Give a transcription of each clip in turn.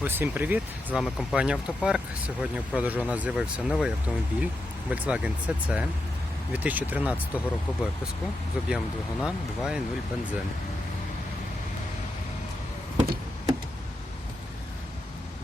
Усім привіт! З вами компанія Автопарк. Сьогодні у продажу у нас з'явився новий автомобіль Volkswagen CC 2013 року випуску з об'ємом двигуна 2.0 бензин.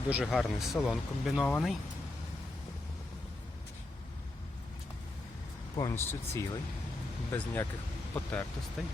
Дуже гарний салон комбінований. Повністю цілий, без ніяких потертостей.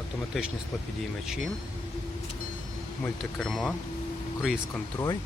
Автоматичні склопідіймачі, мультикермо, круїз-контроль,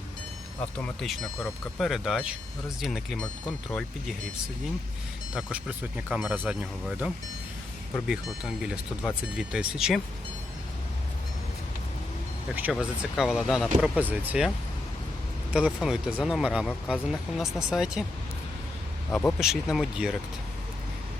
автоматична коробка передач, роздільний клімат-контроль, підігрів сидінь, також присутня камера заднього виду. Пробіг автомобіля 122 тисячі. Якщо вас зацікавила дана пропозиція, телефонуйте за номерами, вказаних у нас на сайті, або пишіть нам у Дірект.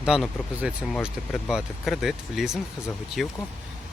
Дану пропозицію можете придбати в кредит, в лізинг, за готівку,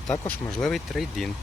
також можливий трейдін.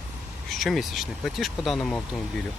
Щомісячний платіж по даному автомобілю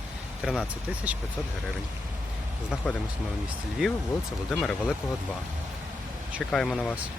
13 500 гривень. Знаходимося ми в місті Львів, вулиця Володимира Великого, 2. Чекаємо на вас.